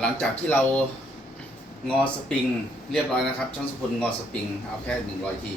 หลังจากที่เรางอสปริงเรียบร้อยนะครับ ช่างสุพลงอสปริงเอาแค่หนึ่งร้อยที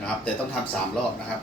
นะครับ แต่ต้องทำสามรอบนะครับ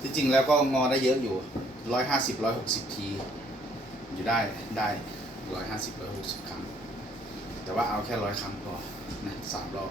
ที่จริงแล้วก็งอได้เยอะอยู่ร้อยห้าสิบร้อยหกสิบที อยู่ได้ได้ร้อยห้าสิบร้อยหกสิบครั้ง แต่ว่าเอาแค่ร้อยครั้งพอนะสามรอบ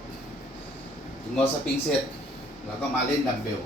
งอสปริงเสร็จ แล้วก็มาเล่นดัมเบล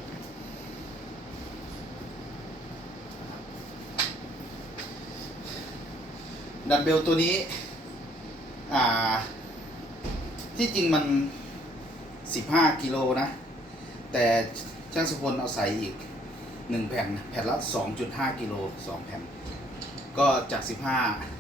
ดัมเบลตัวนี้ อ่า ที่จริงมัน 15 กิโลนะ แต่ช่างสุพลเอาใส่อีก 1 แผ่น แผ่นละ 2.5 กิโล 2 แผ่น ก็จาก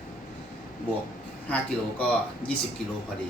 15 บวก 5 กิโลก็ 20 กิโลพอดี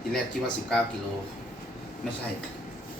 ทีแรกคิดว่า 19 กิโล ไม่ใช่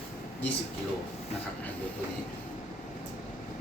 20 กิโลนะครับดัมเบลตัวนี้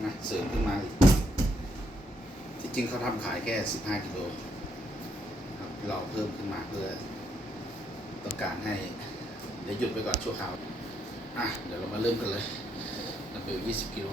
นะ เสริมขึ้นมาอีกที่จริงเขาทำขายแค่ 15 กิโล เราเพิ่มขึ้นมาเพื่อ ต้องการให้เดี๋ยวหยุดไปก่อนชั่วคราวอะเดี๋ยวเรามาเริ่มกันเลยดัมเบล20กิโล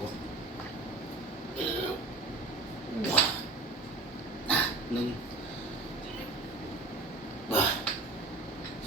หนึ่ง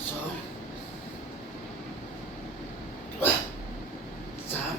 สองสาม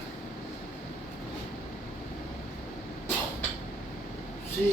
สี่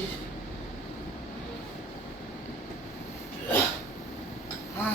ห้า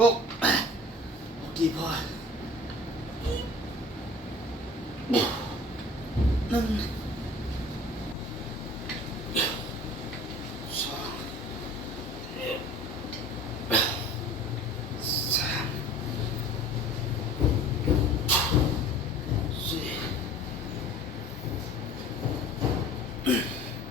หกห กี่พอนึ่งสองสามสี่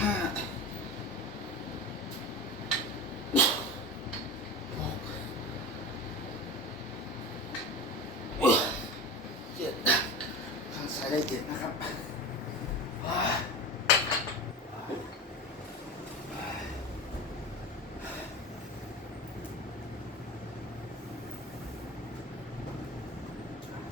ห้าหก เจ็ดข้างซ้ายได้ เจ็ดนะครับว้า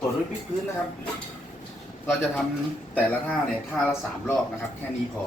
ตรวจด้วยพิษพื้นนะครับ เราจะทำแต่ละท่าเนี่ยท่าละสามรอบนะครับ แค่นี้พอ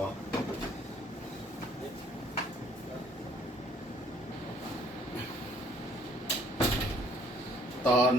ตอน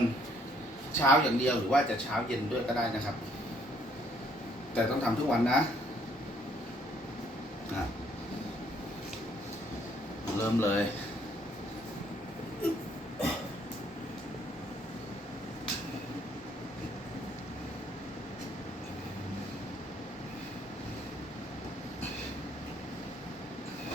เช้าอย่างเดียวหรือว่าจะเช้าเย็นด้วยก็ได้นะครับ แต่ต้องทำทุกวันนะเริ่มเลย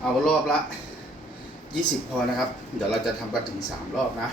เอารอบละ 20 พอนะครับ เดี๋ยวเราจะทำกันถึง 3 รอบนะ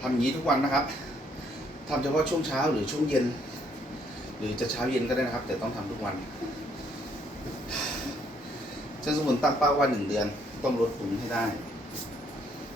ทำอย่างนี้ทุกวันนะครับทำเฉพาะช่วงเช้าหรือช่วงเย็น หรือจะเช้าเย็นก็ได้นะครับ แต่ต้องทำทุกวันฉันสมุนตั้งเป้าว่าหนึ่งเดือน ต้องลดหุ่นให้ได้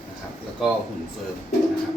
นะครับ แล้วก็หุ่นเฟิร์มนะครับ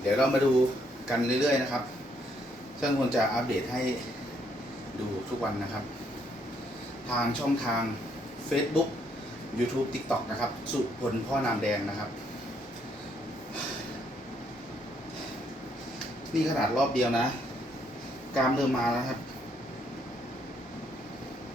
เดี๋ยวเรามาดูกันเรื่อยๆนะครับฉันสมุนจะอัปเดตให้ดูทุกวันนะครับ ทางช่องทาง Facebook YouTube TikTok นะครับ สุพลพ่อนามแดงนะครับ นี่ขนาดรอบเดียวนะกล้ามเริ่มมาแล้วครับ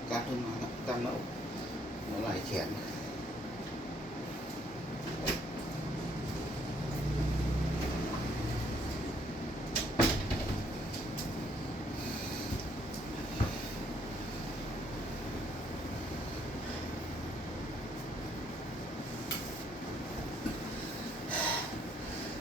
กล้ามเริ่มมาแล้วกล้ามหน้าอกหัวไหล่แขน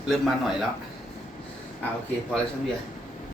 เริ่มมาหน่อยแล้ว อ่าโอเค พอแล้วช่างเบียร์